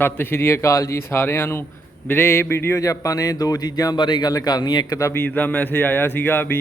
ਸਤਿ ਸ਼੍ਰੀ ਅਕਾਲ ਜੀ ਸਾਰਿਆਂ ਨੂੰ। ਵੀਰੇ, ਇਹ ਵੀਡੀਓ 'ਚ ਆਪਾਂ ਨੇ ਦੋ ਚੀਜ਼ਾਂ ਬਾਰੇ ਗੱਲ ਕਰਨੀ ਹੈ। ਇੱਕ ਤਾਂ ਵੀਰ ਦਾ ਮੈਸੇਜ ਆਇਆ ਸੀਗਾ ਵੀ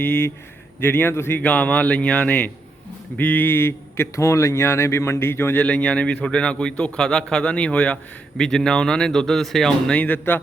ਜਿਹੜੀਆਂ ਤੁਸੀਂ ਗਾਵਾਂ ਲਈਆਂ ਨੇ, ਵੀ ਕਿੱਥੋਂ ਲਈਆਂ ਨੇ, ਵੀ ਮੰਡੀ ਚੋਂ ਜੇ ਲਈਆਂ ਨੇ, ਵੀ ਤੁਹਾਡੇ ਨਾਲ ਕੋਈ ਧੋਖਾ ਧਾਖਾ ਤਾਂ ਨਹੀਂ ਹੋਇਆ, ਵੀ ਜਿੰਨਾ ਉਹਨਾਂ ਨੇ ਦੁੱਧ ਦੱਸਿਆ ਉਨਾ ਹੀ ਦਿੱਤਾ।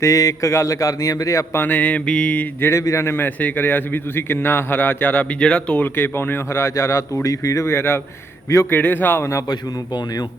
ਤੇ ਇੱਕ ਗੱਲ ਕਰਨੀ ਹੈ ਵੀਰੇ, ਆਪਾਂ ਨੇ ਵੀ ਜਿਹੜੇ ਵੀਰਾਂ ਨੇ ਮੈਸੇਜ ਕਰਿਆ ਸੀ ਵੀ ਤੁਸੀਂ ਕਿੰਨਾ ਹਰਾ ਚਾਰਾ, ਵੀ ਜਿਹੜਾ ਤੋਲ ਕੇ ਪਾਉਨੇ ਹੋ, ਹਰਾ ਚਾਰਾ, ਤੂੜੀ, ਫੀਡ ਵਗੈਰਾ, ਵੀ ਉਹ ਕਿਹੜੇ ਹਿਸਾਬ ਨਾਲ ਪਸ਼ੂ ਨੂੰ ਪਾਉਨੇ ਹੋ?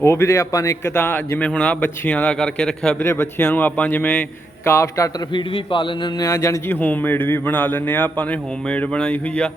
ਉਹ ਵੀਰੇ ਆਪਾਂ ਨੇ ਇੱਕ ਤਾਂ ਜਿਵੇਂ ਹੁਣ ਆ ਬੱਚੀਆਂ ਦਾ ਕਰਕੇ ਰੱਖਿਆ, ਵੀਰੇ ਬੱਚੀਆਂ ਨੂੰ ਆਪਾਂ ਜਿਵੇਂ ਕਾਫ ਸਟਾਰਟਰ ਫੀਡ ਵੀ ਪਾ ਲੈਂਦੇ ਆ, ਜਾਣੀ ਕਿ ਹੋਮਮੇਡ ਵੀ ਬਣਾ ਲੈਂਦੇ ਆ, ਆਪਾਂ ਨੇ ਹੋਮਮੇਡ ਬਣਾਈ ਹੋਈ ਆ,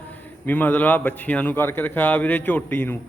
ਵੀ ਮਤਲਬ ਆ ਬੱਚੀਆਂ ਨੂੰ ਕਰਕੇ ਰੱਖਿਆ ਵੀਰੇ ਝੋਟੀ ਨੂੰ।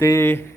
ਤੇ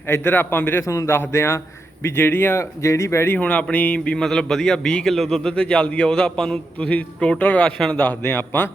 ਇੱਧਰ ਆਪਾਂ ਵੀਰੇ ਤੁਹਾਨੂੰ ਦੱਸਦੇ ਆ ਵੀ ਜਿਹੜੀਆਂ, ਜਿਹੜੀ ਬੈੜੀ ਹੁਣ ਆਪਣੀ ਵੀ ਮਤਲਬ ਵਧੀਆ 20 ਕਿਲੋ ਦੁੱਧ ਤੇ ਚੱਲਦੀ ਆ, ਉਹਦਾ ਆਪਾਂ ਨੂੰ ਤੁਸੀਂ ਟੋਟਲ ਰਾਸ਼ਨ ਦੱਸਦੇ ਆ ਆਪਾਂ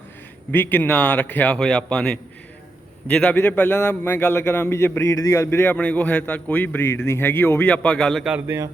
ਵੀ ਕਿੰਨਾ ਰੱਖਿਆ ਹੋਇਆ ਆਪਾਂ ਨੇ। ਜੇ ਤਾਂ ਵੀਰੇ ਪਹਿਲਾਂ ਤਾਂ ਮੈਂ ਗੱਲ ਕਰਾਂ ਵੀ ਜੇ ਬਰੀਡ ਦੀ ਗੱਲ, ਵੀਰੇ ਆਪਣੇ ਕੋਲ ਹੈ ਤਾਂ ਕੋਈ ਬਰੀਡ ਨਹੀਂ ਹੈਗੀ, ਉਹ ਵੀ ਆਪਾਂ ਗੱਲ ਕਰਦੇ ਆ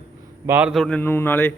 ਬਾਹਰ ਤੁਹਾਡੇ ਨੂੰ ਨਾਲੇ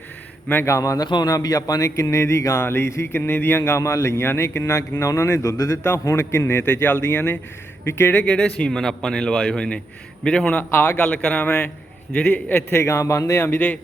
ਮੈਂ ਗਾਵਾਂ ਦਿਖਾਉਣਾ ਵੀ ਆਪਾਂ ਨੇ ਕਿੰਨੇ ਦੀ ਗਾਂ ਲਈ ਸੀ, ਕਿੰਨੇ ਦੀਆਂ ਗਾਵਾਂ ਲਈਆਂ ਨੇ, ਕਿੰਨਾ ਕਿੰਨਾ ਉਹਨਾਂ ਨੇ ਦੁੱਧ ਦਿੱਤਾ, ਹੁਣ ਕਿੰਨੇ ਤੇ ਚੱਲਦੀਆਂ ਨੇ, ਵੀ ਕਿਹੜੇ ਕਿਹੜੇ ਸੀਮਨ ਆਪਾਂ ਨੇ ਲਵਾਏ ਹੋਏ ਨੇ। ਵੀਰੇ ਹੁਣ ਆਹ ਗੱਲ ਕਰਾਂ ਮੈਂ, ਜਿਹੜੀ ਇੱਥੇ ਗਾਂ ਬੰਨਦੇ ਆ ਵੀਰੇ,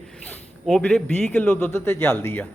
ਉਹ ਵੀਰੇ 20 ਕਿਲੋ ਦੁੱਧ ਤੇ ਚੱਲਦੀ ਆ।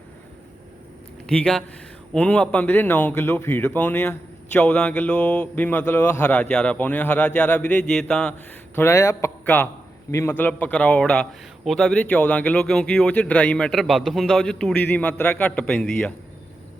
ਠੀਕ ਆ? ਉਹਨੂੰ ਆਪਾਂ ਵੀਰੇ 9 ਕਿਲੋ ਫੀਡ ਪਾਉਨੇ ਆ 14 ਕਿਲੋ ਵੀ ਮਤਲਬ ਹਰਾ ਚਾਰਾ ਪਾਉਨੇ ਆ ਹਰਾ ਚਾਰਾ ਵੀਰੇ ਜੇ ਤਾਂ ਥੋੜਾ ਜਿਹਾ ਪੱਕਾ ਵੀ ਮਤਲਬ ਪਕਰੌੜ ਆ, ਉਹ ਤਾਂ ਵੀਰੇ 14 ਕਿਲੋ ਕਿਉਂਕਿ ਉਹ ਚ ਡਰਾਈ ਮੈਟਰ ਵੱਧ ਹੁੰਦਾ, ਉਹ ਚ ਤੂੜੀ ਦੀ ਮਾਤਰਾ ਘੱਟ ਪੈਂਦੀ ਆ।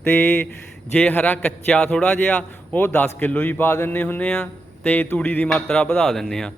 ਤੇ ਜੇ ਹਰਾ ਕੱਚਾ ਥੋੜਾ ਜਿਹਾ, ਉਹ 10 ਕਿਲੋ ਹੀ ਪਾ ਦਿੰਨੇ ਹੁੰਨੇ ਆ ਤੇ ਤੂੜੀ ਦੀ ਮਾਤਰਾ ਵਧਾ ਦਿੰਨੇ ਆ।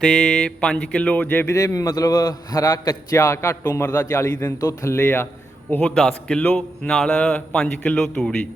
ਤੇ 5 ਕਿਲੋ ਜੇ ਵੀਰੇ ਮਤਲਬ ਹਰਾ ਕੱਚਾ ਘੱਟ ਉਮਰ ਦਾ 40 ਦਿਨ ਤੋਂ ਥੱਲੇ ਆ, ਉਹ 10 ਕਿਲੋ ਨਾਲ 5 ਕਿਲੋ ਤੂੜੀ।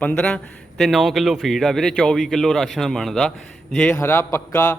15 ਤੇ 9 ਕਿਲੋ ਫੀਡ ਆ ਵੀਰੇ 24 ਕਿਲੋ ਰਾਸ਼ਨ ਬਣਦਾ। ਜੇ ਹਰਾ ਪੱਕਾ,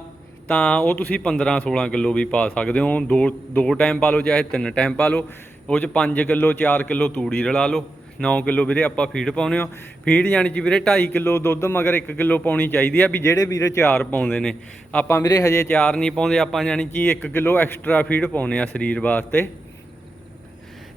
ਤਾਂ ਉਹ ਤੁਸੀਂ 15 16 ਕਿਲੋ ਵੀ ਪਾ ਸਕਦੇ ਹੋ। ਦੋ ਦੋ ਟਾਈਮ ਪਾ ਲਓ, ਚਾਹੇ ਤਿੰਨ ਟਾਈਮ ਪਾ ਲਓ। ਉਹ ਚ 5 ਕਿਲੋ 4 ਕਿਲੋ ਤੂੜੀ ਰਲਾ ਲਓ। 9 ਕਿਲੋ ਵੀਰੇ ਆਪਾਂ ਫੀਡ ਪਾਉਨੇ ਆ ਫੀਡ ਜਾਣੀ ਕਿ ਵੀਰੇ 2.5 ਕਿਲੋ ਦੁੱਧ, ਮਗਰ 1 ਕਿਲੋ ਪਾਉਣੀ ਚਾਹੀਦੀ ਆ ਵੀ ਜਿਹੜੇ ਵੀਰੇ ਚਾਰ ਪਾਉਂਦੇ ਨੇ। ਆਪਾਂ ਵੀਰੇ ਹਜੇ ਚਾਰ ਨਹੀਂ ਪਾਉਂਦੇ, ਆਪਾਂ ਜਾਣੀ ਕਿ 1 ਕਿਲੋ ਐਕਸਟਰਾ ਫੀਡ ਪਾਉਨੇ ਆ ਸਰੀਰ ਵਾਸਤੇ।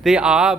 ਤੇ ਆ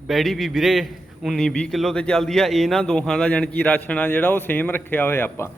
ਬੈੜੀ ਵੀ ਵੀਰੇ 19 20 ਕਿਲੋ ਤੇ ਚੱਲਦੀ ਆ। ਇਹਨਾਂ ਦੋਹਾਂ ਦਾ ਜਾਣੀ ਕਿ ਰਾਸ਼ਨ ਆ ਜਿਹੜਾ, ਉਹ ਸੇਮ ਰੱਖਿਆ ਹੋਇਆ ਆਪਾਂ।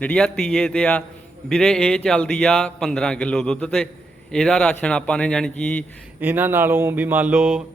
ਜਿਹੜੀ ਆ ਤੀਏ ਤੇ ਆ, ਵੀਰੇ ਇਹ ਚੱਲਦੀ ਆ 15 ਕਿਲੋ ਦੁੱਧ ਤੇ। ਇਹਦਾ ਰਾਸ਼ਨ ਆਪਾਂ ਨੇ ਜਾਣੀ ਕਿ ਇਹਨਾਂ ਨਾਲੋਂ ਵੀ ਮੰਨ ਲਓ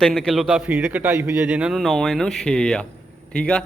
3 ਕਿਲੋ ਤਾਂ ਫੀਡ ਘਟਾਈ ਹੋਈ ਹੈ ਜਿਹਨਾਂ ਨੂੰ 9 ਇਹਨੂੰ ਨੂੰ 6 ਆ। ਠੀਕ ਆ?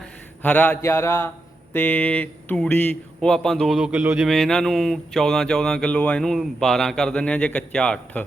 ਹਰਾ ਚਾਰਾ ਤੇ ਤੂੜੀ, ਉਹ ਆਪਾਂ 2-2 ਕਿਲੋ, ਜਿਵੇਂ ਇਹਨਾਂ ਨੂੰ 14-14 ਕਿਲੋ ਆ, ਇਹਨੂੰ 12 ਕਰ ਦਿੰਨੇ ਆ, ਜੇ ਕੱਚਾ 8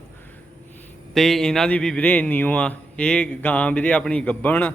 ਤੇ ਇਹਨਾਂ ਦੀ ਵੀ ਵੀਰੇ ਇੰਨੀ ਓ ਆ ਇਹ ਗਾਂ ਵੀਰੇ ਆਪਣੀ ਗੱਬਣ।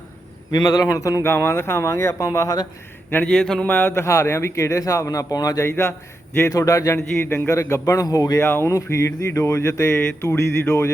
ਵੀ ਮਤਲਬ ਹੁਣ ਤੁਹਾਨੂੰ ਗਾਵਾਂ ਦਿਖਾਵਾਂਗੇ ਆਪਾਂ ਬਾਹਰ। ਜਾਣੀ ਜੇ ਤੁਹਾਨੂੰ ਮੈਂ ਦਿਖਾ ਰਿਹਾ ਵੀ ਕਿਹੜੇ ਹਿਸਾਬ ਨਾਲ ਪਾਉਣਾ ਚਾਹੀਦਾ, ਜੇ ਤੁਹਾਡਾ ਜਾਣੀ ਜੀ ਡੰਗਰ ਗੱਬਣ ਹੋ ਗਿਆ, ਉਹਨੂੰ ਫੀਡ ਦੀ ਡੋਜ਼ ਤੇ ਤੂੜੀ ਦੀ ਡੋਜ਼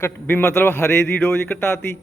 ਘਟ, ਵੀ ਮਤਲਬ ਹਰੇ ਦੀ ਡੋਜ਼ ਘਟਾਤੀ,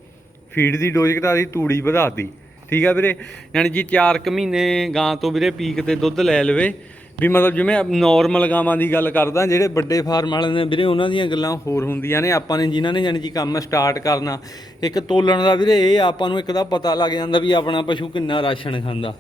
ਫੀਡ ਦੀ ਡੋਜ਼ ਘਟਾਤੀ, ਤੂੜੀ ਵਧਾਤੀ। ਠੀਕ ਆ ਵੀਰੇ? ਯਾਨੀ ਜੀ 4 ਕੁ ਮਹੀਨੇ ਗਾਂ ਤੋਂ ਵੀਰੇ ਪੀਕ ਤੇ ਦੁੱਧ ਲੈ ਲਵੇ। ਵੀ ਮਤਲਬ ਜਿਵੇਂ ਨਾਰਮਲ ਗਾਵਾਂ ਦੀ ਗੱਲ ਕਰਦਾ, ਜਿਹੜੇ ਵੱਡੇ ਫਾਰਮ ਵਾਲੇ ਨੇ ਵੀਰੇ, ਉਹਨਾਂ ਦੀਆਂ ਗੱਲਾਂ ਹੋਰ ਹੁੰਦੀਆਂ ਨੇ। ਆਪਾਂ ਨੇ ਜਿਨ੍ਹਾਂ ਨੇ ਯਾਨੀ ਕਿ ਕੰਮ ਸਟਾਰਟ ਕਰਨਾ, ਇੱਕ ਤੋਲਣ ਦਾ ਵੀਰੇ ਇਹ ਆਪਾਂ ਨੂੰ ਇੱਕ ਦਾ ਪਤਾ ਲੱਗ ਜਾਂਦਾ ਵੀ ਆਪਣਾ ਪਸ਼ੂ ਕਿੰਨਾ ਰਾਸ਼ਨ ਖਾਂਦਾ।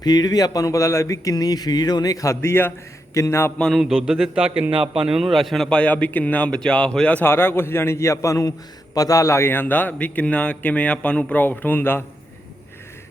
ਫੀਡ ਵੀ ਆਪਾਂ ਨੂੰ ਪਤਾ ਲੱਗ, ਵੀ ਕਿੰਨੀ ਫੀਡ ਉਹਨੇ ਖਾਧੀ ਆ, ਕਿੰਨਾ ਆਪਾਂ ਨੂੰ ਦੁੱਧ ਦਿੱਤਾ, ਕਿੰਨਾ ਆਪਾਂ ਨੇ ਉਹਨੂੰ ਰਾਸ਼ਨ ਪਾਇਆ, ਵੀ ਕਿੰਨਾ ਬਚਾਅ ਹੋਇਆ। ਸਾਰਾ ਕੁਝ ਜਾਣੀ ਜੀ ਆਪਾਂ ਨੂੰ ਪਤਾ ਲੱਗ ਜਾਂਦਾ ਵੀ ਕਿੰਨਾ, ਕਿਵੇਂ ਆਪਾਂ ਨੂੰ ਪ੍ਰੋਫਿਟ ਹੁੰਦਾ।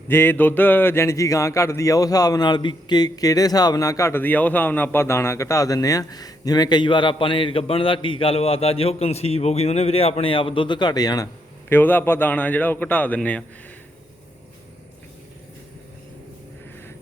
ਜੇ ਦੁੱਧ ਜਾਣੀ ਜੀ ਗਾਂ ਘਟਦੀ ਆ, ਉਹ ਹਿਸਾਬ ਨਾਲ ਵੀ ਕਿਹੜੇ ਹਿਸਾਬ ਨਾਲ ਘਟਦੀ ਆ, ਉਹ ਹਿਸਾਬ ਨਾਲ ਆਪਾਂ ਦਾਣਾ ਘਟਾ ਦਿੰਨੇ ਆ। ਜਿਵੇਂ ਕਈ ਵਾਰ ਆਪਾਂ ਨੇ ਗੱਬਣ ਦਾ ਟੀਕਾ ਲਵਾਤਾ, ਜੇ ਉਹ ਕਨਸੀਵ ਹੋ ਗਈ, ਉਹਨੇ ਵੀਰੇ ਆਪਣੇ ਆਪ ਦੁੱਧ ਘਟ ਜਾਣਾ, ਫਿਰ ਉਹਦਾ ਆਪਾਂ ਦਾਣਾ ਜਿਹੜਾ ਉਹ ਘਟਾ ਦਿੰਨੇ ਆ।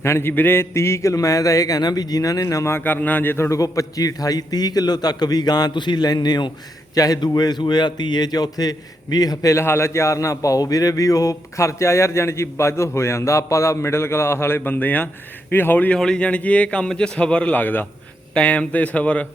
ਜਾਣੀ ਜੀ ਵੀਰੇ 30 ਕਿਲੋ, ਮੈਂ ਤਾਂ ਇਹ ਕਹਿਣਾ ਵੀ ਜਿਨ੍ਹਾਂ ਨੇ ਨਵਾਂ ਕਰਨਾ, ਜੇ ਤੁਹਾਡੇ ਕੋਲ 25 28 30 ਕਿਲੋ ਤੱਕ ਵੀ ਗਾਂ ਤੁਸੀਂ ਲੈਨੇ ਹੋ ਚਾਹੇ ਦੂਏ ਸੂਏ ਆ, ਤੀਏ ਚੌਥੇ ਵੀ ਫਿਲਹਾਲ ਚਾਰ ਨਾ ਪਾਓ। ਵੀਰੇ ਵੀ ਉਹ ਖਰਚਾ ਯਾਰ ਜਾਣੀ ਕਿ ਵੱਧ ਹੋ ਜਾਂਦਾ। ਆਪਾਂ ਦਾ ਮਿਡਲ ਕਲਾਸ ਵਾਲੇ ਬੰਦੇ ਆ। ਵੀ ਹੌਲੀ ਹੌਲੀ ਜਾਣੀ ਕਿ ਇਹ ਕੰਮ 'ਚ ਸਬਰ ਲੱਗਦਾ। ਟਾਈਮ ਤੇ ਸਬਰ।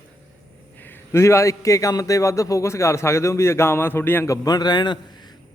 ਤੁਸੀਂ ਬਸ ਇੱਕੇ ਕੰਮ ਤੇ ਵੱਧ ਫੋਕਸ ਕਰ ਸਕਦੇ ਹੋ ਵੀ ਗਾਵਾਂ ਤੁਹਾਡੀਆਂ ਗੱਭਣ ਰਹਿਣ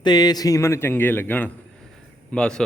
ਤੇ ਸੀਮਨ ਚੰਗੇ ਲੱਗਣ। ਬਸ।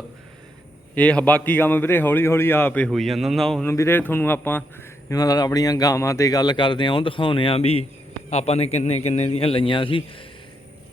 ਇਹ ਬਾਕੀ ਕੰਮ ਵੀਰੇ ਹੌਲੀ ਹੌਲੀ ਆਪੇ ਹੋਈ ਜਾਂਦਾ। ਹੁੰਦਾ ਹੁਣ ਵੀਰੇ ਤੁਹਾਨੂੰ ਆਪਾਂ ਵੀ ਮਤਲਬ ਆਪਣੀਆਂ ਗਾਵਾਂ ਤੇ ਗੱਲ ਕਰਦੇ ਆ ਉਹ ਦਿਖਾਉਨੇ ਆ ਵੀ ਆਪਾਂ ਨੇ ਕਿੰਨੇ ਕਿੰਨੇ ਦੀਆਂ ਲਈਆਂ ਸੀ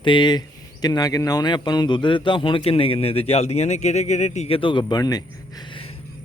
ਤੇ ਕਿੰਨਾ ਕਿੰਨਾ ਉਹਨੇ ਆਪਾਂ ਨੂੰ ਦੁੱਧ ਦਿੱਤਾ, ਹੁਣ ਕਿੰਨੇ ਕਿੰਨੇ ਤੇ ਚੱਲਦੀਆਂ ਨੇ, ਕਿਹੜੇ ਕਿਹੜੇ ਟੀਕੇ ਤੋਂ ਗੱਭਣ ਨੇ।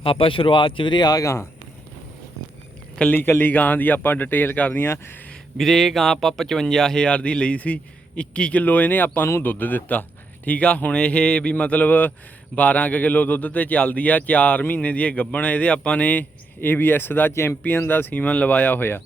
ਆਪਾਂ ਸ਼ੁਰੂਆਤ ਚ ਵੀਰੇ ਆ ਗਾਂ, ਕੱਲੀ ਕੱਲੀ ਗਾਂ ਦੀ ਆਪਾਂ ਡਿਟੇਲ ਕਰਦੀਆਂ ਵੀਰੇ ਇਹ ਗਾਂ ਆਪਾਂ 55000 ਦੀ ਲਈ ਸੀ 21 ਕਿਲੋ ਇਹਨੇ ਆਪਾਂ ਨੂੰ ਦੁੱਧ ਦਿੱਤਾ, ਠੀਕ ਆ? ਹੁਣ ਇਹ ਵੀ ਮਤਲਬ 12 ਕੁ ਕਿਲੋ ਦੁੱਧ ਤੇ ਚੱਲਦੀ ਆ 4 ਮਹੀਨੇ ਦੀ ਇਹ ਗੱਭਣ ਇਹਦੇ ਆਪਾਂ ਨੇ ABS ਦਾ ਚੈਂਪੀਅਨ ਦਾ ਸੀਮਨ ਲਵਾਇਆ ਹੋਇਆ।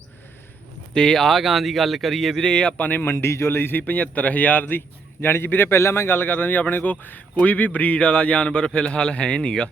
ਤੇ ਆਹ ਗਾਂ ਦੀ ਗੱਲ ਕਰੀਏ ਵੀਰੇ, ਇਹ ਆਪਾਂ ਨੇ ਮੰਡੀ ਚੋਂ ਲਈ ਸੀ 75000 ਦੀ। ਜਾਣੀ ਜੀ ਵੀਰੇ, ਪਹਿਲਾਂ ਮੈਂ ਗੱਲ ਕਰਦਾ ਵੀ ਆਪਣੇ ਕੋ ਕੋਈ ਵੀ ਬਰੀਡ ਵਾਲਾ ਜਾਨਵਰ ਫਿਲਹਾਲ ਹੈ ਨਹੀਂਗਾ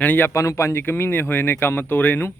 ਯਾਨੀ ਜੀ ਆਪਾਂ ਨੂੰ 5 ਕੁ ਮਹੀਨੇ ਹੋਏ ਨੇ ਕੰਮ ਤੋਰੇ ਨੂੰ।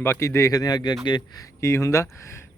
ਬਾਕੀ ਦੇਖਦੇ ਹਾਂ ਅੱਗੇ ਅੱਗੇ ਕੀ ਹੁੰਦਾ।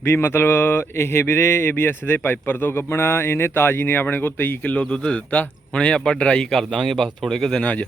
ਵੀ ਮਤਲਬ ਇਹ ਵੀਰੇ ABS ਦੇ ਪਾਈਪਰ ਤੋਂ ਗੱਭਣਾ। ਇਹਨੇ ਤਾਜੀ ਨੇ ਆਪਣੇ ਕੋਲ 23 ਕਿਲੋ ਦੁੱਧ ਦਿੱਤਾ। ਹੁਣ ਇਹ ਆਪਾਂ ਡਰਾਈ ਕਰ ਦਾਂਗੇ ਬਸ ਥੋੜੇ ਕੁ ਦਿਨਾਂ 'ਚ।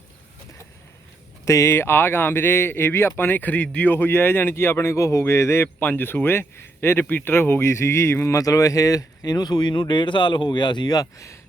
ਤੇ ਆਹ ਗਾਂ ਵੀਰੇ, ਇਹ ਵੀ ਆਪਾਂ ਨੇ ਖਰੀਦੀ ਹੋਈ ਹੈ ਜਾਣੀ ਕਿ ਆਪਣੇ ਕੋ ਹੋ ਗਏ ਇਹਦੇ ਪੰਜ ਸੂਏ। ਇਹ ਰਿਪੀਟਰ ਹੋ ਗਈ ਸੀਗੀ, ਮਤਲਬ ਇਹ ਇਹਨੂੰ ਸੂਈ ਨੂੰ ਡੇਢ ਸਾਲ ਹੋ ਗਿਆ ਸੀਗਾ।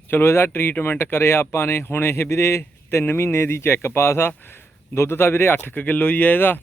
ਚਲੋ ਇਹਦਾ ਟ੍ਰੀਟਮੈਂਟ ਕਰਿਆ ਆਪਾਂ ਨੇ। ਹੁਣ ਇਹ ਵੀਰੇ 3 ਮਹੀਨੇ ਦੀ ਚੈੱਕ ਪਾਸ ਆ। ਦੁੱਧ ਤਾਂ ਵੀਰੇ 8 ਕਿਲੋ ਹੀ ਹੈ ਇਹਦਾ।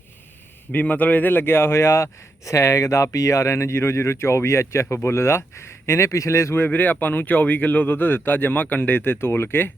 ਵੀ ਮਤਲਬ ਇਹਦੇ ਲੱਗਿਆ ਹੋਇਆ ਸੈਗ ਦਾ PRN 0024 HF ਬੁੱਲ ਦਾ। ਇਹਨੇ ਪਿਛਲੇ ਸੂਏ ਵੀਰੇ ਆਪਾਂ ਨੂੰ 24 ਕਿਲੋ ਦੁੱਧ ਦਿੱਤਾ ਜਮਾ ਕੰਡੇ ਤੇ ਤੋਲ ਕੇ।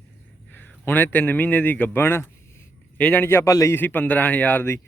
ਹੁਣ ਇਹ 3 ਮਹੀਨੇ ਦੀ ਗੱਬਣ ਇਹ ਜਾਣੀ ਕਿ ਆਪਾਂ ਲਈ ਸੀ 15000 ਦੀ,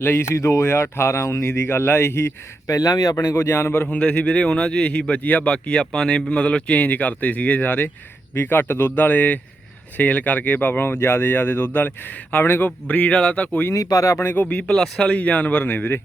ਲਈ ਸੀ 2018 19 ਦੀ ਗੱਲ ਆ, ਇਹੀ ਪਹਿਲਾਂ ਵੀ ਆਪਣੇ ਕੋਲ ਜਾਨਵਰ ਹੁੰਦੇ ਸੀ ਵੀਰੇ, ਉਹਨਾਂ 'ਚ ਇਹੀ ਬਚੀ ਆ, ਬਾਕੀ ਆਪਾਂ ਨੇ ਵੀ ਮਤਲਬ ਚੇਂਜ ਕਰਤੇ ਸੀਗੇ ਸਾਰੇ, ਵੀ ਘੱਟ ਦੁੱਧ ਵਾਲੇ ਸੇਲ ਕਰਕੇ ਆਪਾਂ ਜ਼ਿਆਦਾ ਜਿਆਦੇ ਦੁੱਧ ਵਾਲੇ, ਆਪਣੇ ਕੋਲ ਬਰੀਡ ਵਾਲਾ ਤਾਂ ਕੋਈ ਨਹੀਂ, ਪਰ ਆਪਣੇ ਕੋਲ 20 ਪਲੱਸ ਵਾਲੀ ਜਾਨਵਰ ਨੇ ਵੀਰੇ।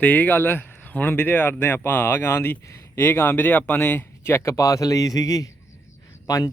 ਤੇ ਇਹ ਗੱਲ ਹੁਣ ਵੀਰੇ ਕਰਦੇ ਹਾਂ ਆਪਾਂ ਆ ਗਾਂ ਦੀ, ਇਹ ਗਾਂ ਵੀਰੇ ਆਪਾਂ ਨੇ ਚੈੱਕ ਪਾਸ ਲਈ ਸੀਗੀ, ਪੰਜ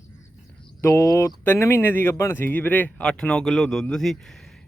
ਦੋ ਤਿੰਨ ਮਹੀਨੇ ਦੀ ਗੱਭਣ ਸੀਗੀ ਵੀਰੇ 8-9 ਕਿਲੋ ਦੁੱਧ ਸੀ।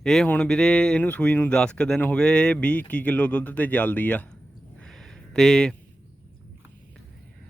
ਇਹ ਹੁਣ ਵੀਰੇ ਇਹਨੂੰ ਸੂਈ ਨੂੰ 10 ਕੁ ਦਿਨ ਹੋ ਗਏ 20-21 ਕਿਲੋ ਦੁੱਧ ਤੇ ਚੱਲਦੀ ਆ। ਤੇ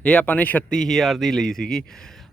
ਇਹ ਆਪਾਂ ਨੇ 36000 ਦੀ ਲਈ ਸੀਗੀ।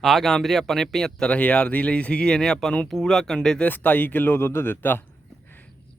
ਆਹ ਗਾਂ ਵੀਰੇ ਆਪਾਂ ਨੇ 75000 ਦੀ ਲਈ ਸੀਗੀ, ਇਹਨੇ ਆਪਾਂ ਨੂੰ ਪੂਰਾ ਕੰਡੇ ਤੇ 27 ਕਿਲੋ ਦੁੱਧ ਦਿੱਤਾ।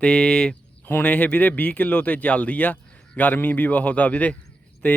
ਤੇ ਹੁਣ ਇਹ ਵੀਰੇ 20 ਕਿਲੋ ਤੇ ਚੱਲਦੀ ਆ, ਗਰਮੀ ਵੀ ਬਹੁਤ ਆ ਵੀਰੇ। ਤੇ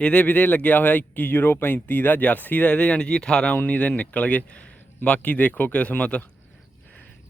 ਇਹਦੇ ਵੀਰੇ ਲੱਗਿਆ ਹੋਇਆ 21 ਯੂਰੋ 35 ਦਾ, ਜਰਸੀ ਦਾ, ਇਹਦੇ ਜਾਨੀ ਜੀ 18 19 ਦਿਨ ਨਿਕਲ ਗਏ। ਬਾਕੀ ਦੇਖੋ ਕਿਸਮਤ।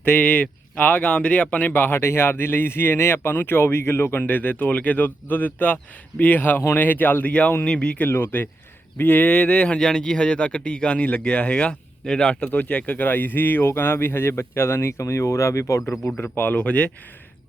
ਤੇ ਆਹ ਗਾਂ ਵੀਰੇ ਆਪਾਂ ਨੇ 62000 ਦੀ ਲਈ ਸੀ, ਇਹਨੇ ਆਪਾਂ ਨੂੰ 24 ਕਿਲੋ ਕੰਡੇ ਤੇ ਤੋਲ ਕੇ ਦੁੱਧ ਦਿੱਤਾ ਵੀ ਹ- ਹੁਣ ਇਹ ਚੱਲਦੀ ਆ 19 20 ਕਿਲੋ ਤੇ। ਵੀ ਇਹਦੇ ਹਾਂ ਜਾਣੀ ਜੀ ਹਜੇ ਤੱਕ ਟੀਕਾ ਨਹੀਂ ਲੱਗਿਆ ਹੈਗਾ। ਇਹ ਡਾਕਟਰ ਤੋਂ ਚੈੱਕ ਕਰਾਈ ਸੀ, ਉਹ ਕਹਿੰਦਾ ਵੀ ਹਜੇ ਬੱਚਾ ਦਾ ਨਹੀਂ ਕਮਜ਼ੋਰ ਆ, ਵੀ ਪਾਊਡਰ ਪੂਡਰ ਪਾ ਲਓ ਹਜੇ।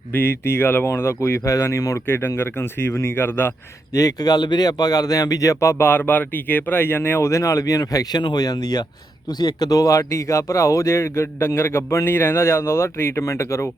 ਵੀ ਟੀਕਾ ਲਵਾਉਣ ਦਾ ਕੋਈ ਫਾਇਦਾ ਨਹੀਂ, ਮੁੜ ਕੇ ਡੰਗਰ ਕਨਸੀਵ ਨਹੀਂ ਕਰਦਾ। ਜੇ ਇੱਕ ਗੱਲ ਵੀਰੇ ਆਪਾਂ ਕਰਦੇ ਆਂ ਵੀ ਜੇ ਆਪਾਂ ਬਾਰ-ਬਾਰ ਟੀਕੇ ਭਰਾਈ ਜਾਂਦੇ ਆ ਉਹਦੇ ਨਾਲ ਵੀ ਇਨਫੈਕਸ਼ਨ ਹੋ ਜਾਂਦੀ ਆ। ਤੁਸੀਂ ਇੱਕ ਦੋ ਵਾਰ ਟੀਕਾ ਭਰਾਓ, ਜੇ ਗ- ਡੰਗਰ ਗੱਭਣ ਨਹੀਂ ਰਹਿੰਦਾ ਜਾਂਦਾ, ਉਹਦਾ ਟ੍ਰੀਟਮੈਂਟ ਕਰੋ।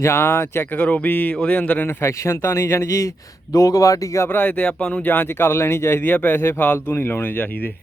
ਜਾਂ ਚੈੱਕ ਕਰੋ ਵੀ ਉਹਦੇ ਅੰਦਰ ਇਨਫੈਕਸ਼ਨ ਤਾਂ ਨਹੀਂ ਜਾਣੀ ਜੀ। ਦੋ ਕੁ ਵਾਰ ਟੀਕਾ ਭਰਾਏ ਤੇ ਆਪਾਂ ਨੂੰ ਜਾਂਚ ਕਰ ਲੈਣੀ ਚਾਹੀਦੀ ਆ, ਪੈਸੇ ਫਾਲਤੂ ਨਹੀਂ ਲਾਉਣੇ ਚਾਹੀਦੇ।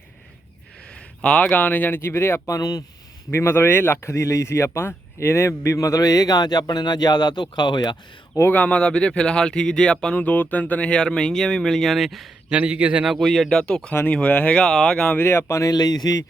ਆਹ ਗਾਂ ਨੇ ਜਾਣੀ ਜੀ ਵੀਰੇ ਆਪਾਂ ਨੂੰ ਵੀ ਮਤਲਬ ਇਹ ਲੱਖ ਦੀ ਲਈ ਸੀ ਆਪਾਂ। ਇਹਨੇ ਵੀ ਮਤਲਬ ਇਹ ਗਾਂ 'ਚ ਆਪਣੇ ਨਾਲ ਜ਼ਿਆਦਾ ਧੋਖਾ ਹੋਇਆ। ਉਹ ਗਾਵਾਂ ਦਾ ਵੀਰੇ ਫਿਲਹਾਲ ਠੀਕ, ਜੇ ਆਪਾਂ ਨੂੰ 2-3 ਹਜ਼ਾਰ ਮਹਿੰਗੀਆਂ ਵੀ ਮਿਲੀਆਂ ਨੇ, ਜਾਣੀ ਕਿ ਕਿਸੇ ਨਾਲ ਕੋਈ ਐਡਾ ਧੋਖਾ ਨਹੀਂ ਹੋਇਆ ਹੈਗਾ। ਆਹ ਗਾਂ ਵੀਰੇ ਆਪਾਂ ਨੇ ਲਈ ਸੀ,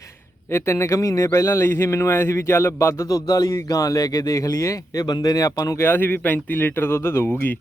ਇਹ ਤਿੰਨ ਕੁ ਮਹੀਨੇ ਪਹਿਲਾਂ ਲਈ ਸੀ। ਮੈਨੂੰ ਐ ਸੀ ਵੀ ਚੱਲ ਵੱਧ ਦੁੱਧ ਵਾਲੀ ਗਾਂ ਲੈ ਕੇ ਦੇਖ ਲਈਏ। ਇਹ ਬੰਦੇ ਨੇ ਆਪਾਂ ਨੂੰ ਕਿਹਾ ਸੀ ਵੀ 35 ਲੀਟਰ ਦੁੱਧ ਦੇਊਗੀ।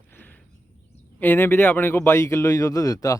ਇਹਨੇ ਵੀਰੇ ਆਪਣੇ ਕੋਲ 22 ਕਿਲੋ ਹੀ ਦੁੱਧ ਦਿੱਤਾ।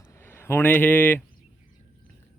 ਹੁਣ ਇਹ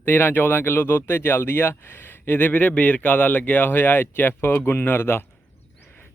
13 14 ਕਿਲੋ ਦੁੱਧ ਤੇ ਚੱਲਦੀ ਆ। ਇਹਦੇ ਵੀਰੇ ਬੇਰਕਾ ਦਾ ਲੱਗਿਆ ਹੋਇਆ ਐਫ ਗੁੰਨਰ ਦਾ।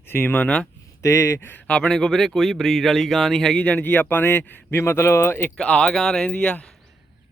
ਸੀਮਨ ਆ। ਤੇ ਆਪਣੇ ਕੋਲ ਵੀਰੇ ਕੋਈ ਬਰੀਡ ਵਾਲੀ ਗਾਂ ਨਹੀਂ ਹੈਗੀ, ਜਾਣੀ ਜੀ ਆਪਾਂ ਨੇ ਵੀ ਮਤਲਬ ਇੱਕ ਆ ਗਾਂ ਰਹਿੰਦੀ ਆ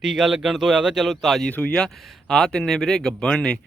ਟੀਕਾ ਲੱਗਣ ਤੋਂ ਜ਼ਿਆਦਾ, ਚਲੋ ਤਾਜੀ ਸੂਈ ਆ। ਆ ਤਿੰਨੇ ਵੀਰੇ ਗੱਬਣ ਨੇ।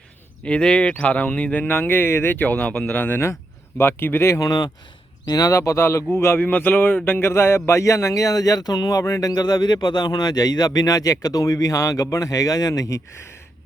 ਇਹਦੇ 18 19 ਦਿਨ ਲੰਘੇ, ਇਹਦੇ 14 15 ਦਿਨ। ਬਾਕੀ ਵੀਰੇ ਹੁਣ ਇਹਨਾਂ ਦਾ ਪਤਾ ਲੱਗੂਗਾ ਵੀ ਮਤਲਬ ਡੰਗਰ ਦਾ ਬਾਈਆ ਲੰਘ ਜਾਂਦਾ ਯਾਰ ਤੁਹਾਨੂੰ ਆਪਣੇ ਡੰਗਰ ਦਾ ਵੀਰੇ ਪਤਾ ਹੋਣਾ ਚਾਹੀਦਾ, ਬਿਨਾਂ ਚੈੱਕ ਤੋਂ ਵੀ ਵੀ ਹਾਂ ਗੱਬਣ ਹੈਗਾ ਜਾਂ ਨਹੀਂ।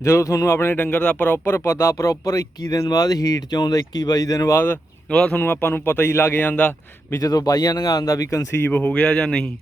ਜਦੋਂ ਤੁਹਾਨੂੰ ਆਪਣੇ ਡੰਗਰ ਦਾ ਪ੍ਰੋਪਰ ਪਤਾ ਪ੍ਰੋਪਰ 21 ਦਿਨ ਬਾਅਦ ਹੀਟ ਚ ਆਉਂਦਾ 21 22 ਦਿਨ ਬਾਅਦ, ਉਹਦਾ ਤੁਹਾਨੂੰ ਆਪਾਂ ਨੂੰ ਪਤਾ ਹੀ ਲੱਗ ਜਾਂਦਾ ਵੀ ਜਦੋਂ ਬਾਈਆਂ ਨਗਾਉਣ ਦਾ ਵੀ ਕਨਸੀਵ ਹੋ ਗਿਆ ਜਾਂ ਨਹੀਂ।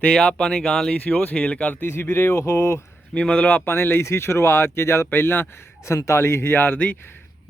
ਤੇ ਆਪਾਂ ਨੇ ਗਾਂ ਲਈ ਸੀ, ਉਹ ਸੇਲ ਕਰਤੀ ਸੀ ਵੀਰੇ, ਉਹ ਵੀ ਮਤਲਬ ਆਪਾਂ ਨੇ ਲਈ ਸੀ ਸ਼ੁਰੂਆਤ 'ਚ ਜਦ ਪਹਿਲਾਂ 47000 ਦੀ।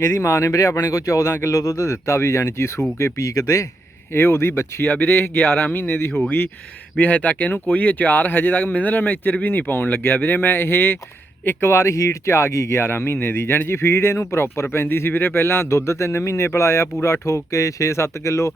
ਇਹਦੀ ਮਾਂ ਨੇ ਵੀਰੇ ਆਪਣੇ ਕੋਲ 14 ਕਿਲੋ ਦੁੱਧ ਦਿੱਤਾ ਵੀ ਜਾਣੀ ਚੀ ਸੂ ਕੇ ਪੀਕ ਤੇ। ਇਹ ਉਹਦੀ ਬੱਚੀ ਆ ਵੀਰੇ, ਇਹ 11 ਮਹੀਨੇ ਦੀ ਹੋ ਗਈ। ਵੀ ਹਜੇ ਤੱਕ ਇਹਨੂੰ ਕੋਈ ਅਚਾਰ, ਹਜੇ ਤੱਕ ਮਿਨਰਲ ਮਿਕਸਚਰ ਵੀ ਨਹੀਂ ਪਾਉਣ ਲੱਗਿਆ। ਵੀਰੇ ਮੈਂ ਇਹ ਇੱਕ ਵਾਰ ਹੀਟ 'ਚ ਆ ਗਈ 11 ਮਹੀਨੇ ਦੀ। ਜਾਣੀ ਜੀ ਫੀਡ ਇਹਨੂੰ ਪ੍ਰੋਪਰ ਪੈਂਦੀ ਸੀ ਵੀਰੇ, ਪਹਿਲਾਂ ਦੁੱਧ 3 ਮਹੀਨੇ ਪਿਲਾਇਆ ਪੂਰਾ, ਠੋਕ ਕੇ 6-7 ਕਿਲੋ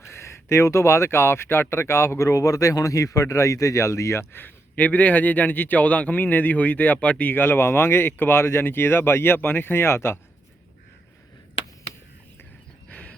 ਤੇ ਉਸ ਤੋਂ ਬਾਅਦ ਕਾਫ ਸਟਾਰਟਰ ਕਾਫ ਗਰੋਵਰ ਤੇ ਹੁਣ ਹੀਫਰ ਡਰਾਈ ਤੇ ਚੱਲਦੀ ਆ। ਇਹ ਵੀਰੇ ਹਜੇ ਜਾਣੀ ਜੀ 14 ਕੁ ਮਹੀਨੇ ਦੀ ਹੋਈ ਤੇ ਆਪਾਂ ਟੀਕਾ ਲਵਾਵਾਂਗੇ। ਇੱਕ ਵਾਰ ਜਾਣੀ ਜੀ ਇਹਦਾ ਬਾਈ ਆਪਾਂ ਨੇ ਖਿਆਤਾ।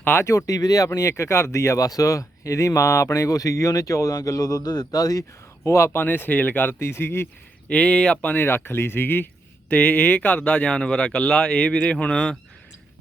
ਆ ਝੋਟੀ ਵੀਰੇ ਆਪਣੀ ਇੱਕ ਘਰ ਦੀ ਆ ਬਸ। ਇਹਦੀ ਮਾਂ ਆਪਣੇ ਕੋਲ ਸੀਗੀ, ਉਹਨੇ 14 ਕਿਲੋ ਦੁੱਧ ਦਿੱਤਾ ਸੀ। ਉਹ ਆਪਾਂ ਨੇ ਸੇਲ ਕਰਤੀ ਸੀਗੀ। ਇਹ ਆਪਾਂ ਨੇ ਰੱਖ ਲਈ ਸੀਗੀ। ਤੇ ਇਹ ਘਰ ਦਾ ਜਾਨਵਰ ਆ ਕੱਲਾ ਇਹ ਵੀਰੇ ਹੁਣ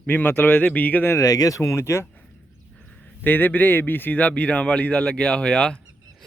ਵੀ ਮਤਲਬ ਇਹਦੇ 20 ਕੁ ਦਿਨ ਰਹਿ ਗਏ ਸੂਣ ਚ। ਤੇ ਇਹਦੇ ਵੀਰੇ ABC ਦਾ ਵੀਰਾਂ ਵਾਲੀ ਦਾ ਲੱਗਿਆ ਹੋਇਆ,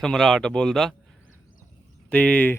ਸਮਰਾਟ ਬੋਲਦਾ ਤੇ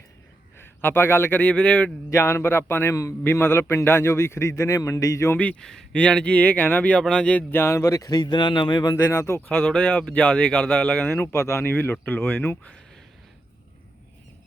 ਆਪਾਂ ਗੱਲ ਕਰੀਏ ਵੀਰੇ, ਜਾਨਵਰ ਆਪਾਂ ਨੇ ਵੀ ਮਤਲਬ ਪਿੰਡਾਂ 'ਚੋਂ ਵੀ ਖਰੀਦਣੇ, ਮੰਡੀ 'ਚੋਂ ਵੀ। ਯਾਨੀ ਕਿ ਇਹ ਕਹਿਣਾ ਵੀ ਆਪਣਾ ਜੇ ਜਾਨਵਰ ਖਰੀਦਣਾ, ਨਵੇਂ ਬੰਦੇ ਨਾਲ ਧੋਖਾ ਥੋੜਾ ਜਿਹਾ ਜ਼ਿਆਦਾ ਕਰਦਾ ਅਗਲਾ, ਕਹਿੰਦੇ ਇਹਨੂੰ ਪਤਾ ਨਹੀਂ ਵੀ ਲੁੱਟ ਲਓ ਇਹਨੂੰ।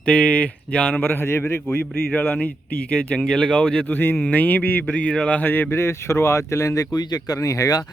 ਤੇ ਜਾਨਵਰ ਹਜੇ ਵੀਰੇ ਕੋਈ ਬਰੀਡ ਵਾਲਾ ਨਹੀਂ, ਟੀਕੇ ਚੰਗੇ ਲਗਾਓ, ਜੇ ਤੁਸੀਂ ਨਹੀਂ ਵੀ ਬਰੀਡ ਵਾਲਾ ਹਜੇ ਵੀਰੇ ਸ਼ੁਰੂਆਤ ਚ ਲੈਂਦੇ ਕੋਈ ਚੱਕਰ ਨਹੀਂ ਹੈਗਾ।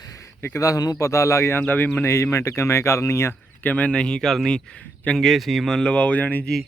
ਇੱਕ ਤਾਂ ਤੁਹਾਨੂੰ ਪਤਾ ਲੱਗ ਜਾਂਦਾ ਵੀ ਮੈਨੇਜਮੈਂਟ ਕਿਵੇਂ ਕਰਨੀ ਆ, ਕਿਵੇਂ ਨਹੀਂ ਕਰਨੀ, ਚੰਗੇ ਸੀਮਨ ਲਵਾਓ ਜਾਣੀ ਜੀ।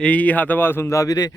ਇਹੀ ਹੱਥਵਾਸ ਹੁੰਦਾ ਵੀਰੇ।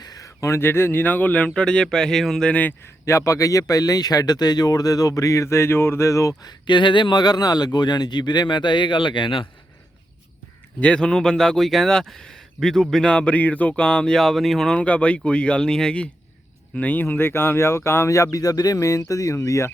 ਹੁਣ ਜਿਹੜੇ ਜਿਨ੍ਹਾਂ ਕੋਲ ਲਿਮਟਿਡ ਜੇ ਪੈਸੇ ਹੁੰਦੇ ਨੇ, ਜੇ ਆਪਾਂ ਕਹੀਏ ਪਹਿਲਾਂ ਹੀ ਸ਼ੈੱਡ ਤੇ ਜੋੜ ਦੇ ਦਿਓ ਬਰੀਡ ਤੇ ਜੋੜ ਦੇ ਦਿਓ ਕਿਸੇ ਦੇ ਮਗਰ ਨਾ ਲੱਗੋ ਜਾਣੀ ਜੀ। ਵੀਰੇ ਮੈਂ ਤਾਂ ਇਹ ਗੱਲ ਕਹਿਣਾ। ਜੇ ਤੁਹਾਨੂੰ ਬੰਦਾ ਕੋਈ ਕਹਿੰਦਾ ਵੀ ਤੂੰ ਬਿਨਾ ਬਰੀਡ ਤੋਂ ਕਾਮਯਾਬ ਨਹੀਂ ਹੋਣਾ, ਉਹਨੂੰ ਕਹ ਬਾਈ ਕੋਈ ਗੱਲ ਨਹੀਂ ਹੈਗੀ। ਨਹੀਂ ਹੁੰਦੇ ਕਾਮਯਾਬ, ਕਾਮਯਾਬੀ ਤਾਂ ਵੀਰੇ ਮਿਹਨਤ ਦੀ ਹੁੰਦੀ ਆ,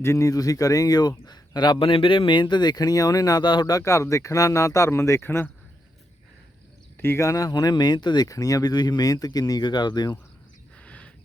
ਜਿੰਨੀ ਤੁਸੀਂ ਕਰੇਂਗੇ ਉਹ। ਰੱਬ ਨੇ ਵੀਰੇ ਮਿਹਨਤ ਦੇਖਣੀ ਆ, ਉਹਨੇ ਨਾ ਤਾਂ ਤੁਹਾਡਾ ਘਰ ਦੇਖਣਾ, ਨਾ ਧਰਮ ਦੇਖਣਾ। ਠੀਕ ਆ ਨਾ, ਹੁਣੇ ਮਿਹਨਤ ਦੇਖਣੀ ਆ ਵੀ ਤੁਸੀਂ ਮਿਹਨਤ ਕਿੰਨੀ ਕੁ ਕਰਦੇ ਹੋ।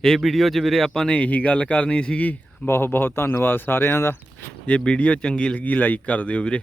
ਇਹ ਵੀਡੀਓ 'ਚ ਵੀਰੇ ਆਪਾਂ ਨੇ ਇਹੀ ਗੱਲ ਕਰਨੀ ਸੀਗੀ। ਬਹੁਤ ਬਹੁਤ ਧੰਨਵਾਦ ਸਾਰਿਆਂ ਦਾ। ਜੇ ਵੀਡੀਓ ਚੰਗੀ ਲੱਗੀ, ਲਾਈਕ ਕਰ ਦਿਓ ਵੀਰੇ।